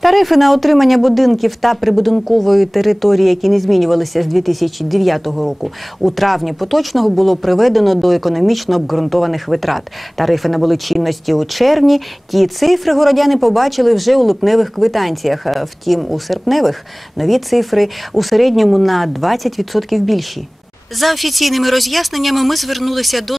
Тарифи на отримання будинків та прибудинкової території, які не змінювалися з 2009 року, у травні поточного було приведено до економічно обґрунтованих витрат. Тарифи набули чинності у червні. Ті цифри городяни побачили вже у липневих квитанціях. Втім, у серпневих нові цифри у середньому на 20% більші. За офіційними роз'ясненнями ми звернулися до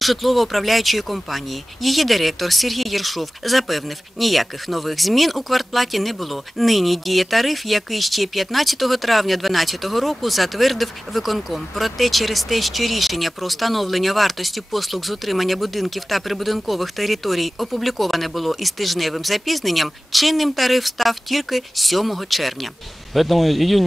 житлово-управляючої компанії. Її директор Сергій Єршов запевнив, ніяких нових змін у квартплаті не було. Нині діє тариф, який ще 15 травня 2012 року затвердив виконком. Проте через те, що рішення про встановлення вартості послуг з утримання будинків та прибудинкових територій опубліковане було із тижневим запізненням, чинним тариф став тільки 7 червня. Поэтому июнь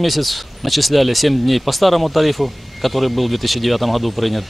месяц начисляли 7 дней по старому тарифу, который был в 2009 году принят,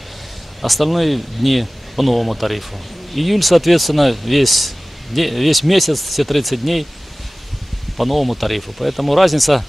остальные дни по новому тарифу. Июль, соответственно, весь, де- весь месяц, все 30 дней по новому тарифу. Поэтому разница,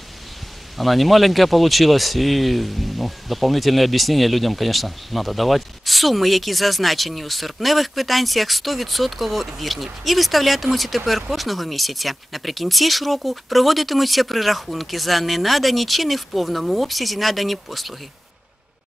она не маленькая получилась, и ну, дополнительные объяснения людям, конечно, надо давать. Суми, які зазначені у серпневих квитанціях, 100% вірні і виставлятимуться тепер кожного місяця. Наприкінці ж року проводитимуться прирахунки за ненадані чи не в повному обсязі надані послуги.